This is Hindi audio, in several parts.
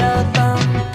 jatuh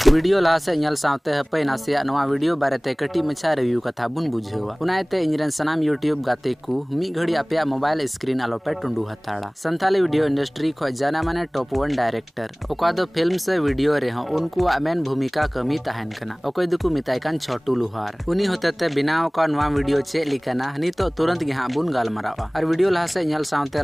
लहा से ñel सावते हपे नवा वीडियो बारेते कटी मछा रिव्यू कथा बुन बुझेवा उनाते इनरेन सनाम यूट्यूब गाते कु मी घड़ी अपया मोबाइल स्क्रीन आलोपे टुंडू हताड़ा संथाली वीडियो इंडस्ट्री खो जाना माने टॉप वन डायरेक्टर ओका दो फ़िल्म से वीडियो रे हो उनको मेन भूमिका कमी तहन ओकय दुकु मिताय कान छोटू लुहार उनी होतेते बिनाव का नवा वीडियो चे लिखना नितो तुरंत गे हाँ बुन गालमरावा और वीडियो लहा से ñel सावते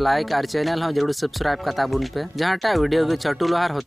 लाइक और चैनल ज़रूर सब्सक्राइब कता बुन पे जहाटा वीडियो छोटू लुहार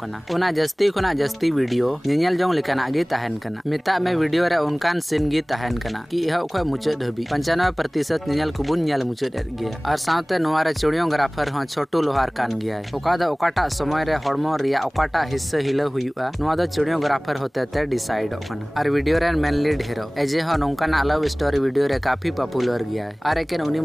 कना उना जस्ती खुना जस्ती ᱵᱷᱤᱰᱤᱭᱳ ᱧᱮᱧᱮᱞ ᱡᱚᱝ ᱞᱮᱠᱟᱱᱟᱜ ᱜᱮ ᱛᱟᱦᱮᱱ ᱠᱟᱱᱟ ᱢᱮᱛᱟᱜ ᱢᱮ ᱵᱷᱤᱰᱤᱭᱳ ᱨᱮ ᱚᱱᱠᱟᱱ ᱥᱤᱱ ᱜᱮ ᱛᱟᱦᱮᱱ ᱠᱟᱱᱟ ᱠᱤ ᱮᱦᱚᱵ ᱠᱷᱚᱱ ᱢᱩᱪᱟᱹᱫ ᱫᱷᱟᱹᱵᱤᱡ ᱯᱚᱧᱪᱟᱱᱚᱵᱵᱚᱭ ᱯᱨᱚᱛᱤᱥᱚᱛ ᱧᱮᱧᱮᱞ ᱠᱚᱵᱚᱱ ᱧᱮᱞ ᱢᱩᱪᱟᱹᱫ ᱮᱫ ᱜᱮᱭᱟ ᱟᱨ ᱥᱟᱶᱛᱮ ᱱᱚᱣᱟ ᱨᱮ ᱪᱚᱲᱤᱭᱳᱜᱨᱟᱯᱷᱟᱨ ᱦᱚᱸ ᱪᱷᱳᱴᱩ ᱞᱳᱦᱟᱨ ᱠᱟᱱ ᱜᱮᱭᱟᱭ ᱚᱠᱟ ᱫᱚ ᱚᱠᱟᱴᱟᱜ ᱥᱚᱢᱚᱭ ᱨᱮ ᱦᱚᱲᱢᱚ ᱨᱮᱭᱟᱜ ᱚᱠᱟᱴᱟᱜ ᱦᱤᱥᱥᱟᱹ ᱦᱤᱞᱟᱹᱣ ᱦᱩᱭᱩᱜᱼᱟ ᱱᱚᱣᱟ ᱫᱚ ᱪᱚᱲᱤᱭᱳᱜᱨᱟᱯᱷᱟর ᱦᱚᱛᱮᱛᱮ ᱰᱤᱥᱟᱭᱤᱰᱚᱜ ᱠᱟᱱᱟ ᱟᱨ ᱵᱷᱤᱰᱤᱭᱳ ᱨᱮᱱ ᱢᱮᱱᱞᱤᱰ ᱦᱤᱨᱳ ᱮᱡᱮ ᱦᱚᱸ ᱱᱚᱝᱠᱟᱱᱟᱜ ᱞᱟᱵᱷ ᱥᱴᱳᱨᱤ ᱵᱷᱤᱰᱤᱭᱳ ᱨᱮ काफ़ी पॉपुलर गया है और एक उन्हीं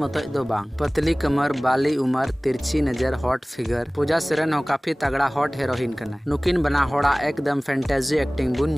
मतोज दो बांग पतली कमर बाली उमर तिरछी नज़र हॉट फिगर पूजा सिरन हो काफ़ी तगड़ा हॉट हीरोइन कना नुकिन बना होड़ा एकदम फैंटेजी एक्टिंग बुन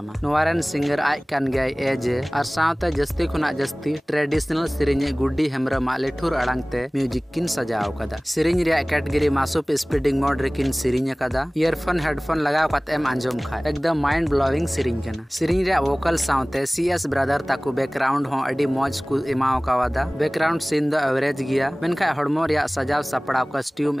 नवारन सिंगर आज गए एजे और साथ जस्ती खुना जस्ती ट्रेडिशनल से गुडी हेमरम लेठुर आड़ते म्यूज़िक किन सजाव से सेरीज कैटगरी मासूप स्पीडिंग मोड रेकिन सेरीज का इयरफोन हेडफोन लगवा कम खा एकदम माइंड ब्लोविंग सेरीज का सेरीज वोकल साथ सी एस ब्रदर तक बैकग्राउंड मज कुका बैकग्राउंड सीन एवरेज गया मनखा हड़मो सजा सपड़ा कस्ट्यूम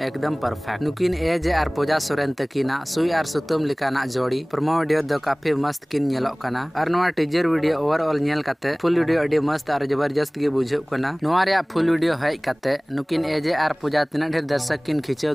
एकदम परफेक्ट नुकिन एजे और पूजा सोरेन तक सुई और सूतम लेकान जोड़ी द काफ़ी मस्त किन नेलोक कना और नवा टीजर वीडियो ओवरऑल नेल काते फुल वीडियो अडी मस्त और ज़बरदस्त गे बुझे कना नवा रिया फुल वीडियो हेज काते नुकिन एजे आर पूजा तना ढेर दर्शक किन खिंचाव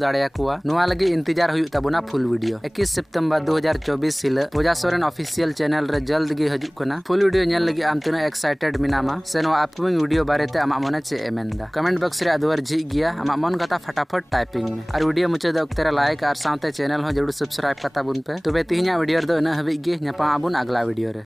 नवा लगे इंतज़ार हुई तबना फुल वीडियो 21 सितंबर 2024 हिल पूजा सोरेन ऑफिशियल चैनल रे जल्द गे हजू कना फुल वीडियो नेल लगे आम तना एक्साइटेड मिनामा से अपकमिंग वीडियो बारेते आमा मने चे एमेंदा कमेंट बॉक्स रे अदवर झी गया आमा मन कथा फटाफट टाइपिंग में और वीडियो मुचाद अक्ते लाइक और साथ चैनल हो ज़रूर सब्सक्राइब कता बुन पे तबे ᱛᱮᱦᱮᱧᱟᱜ ᱵᱷᱤᱰᱤᱭᱳ ᱨᱮᱫᱚ ᱤᱱᱟᱹᱜ ᱦᱟᱹᱵᱤᱡ ᱜᱮ ᱧᱟᱯᱟᱢ ᱟᱵᱚᱱ ᱟᱜᱽᱞᱟ ᱵᱷᱤᱰᱤᱭᱳ ᱨᱮ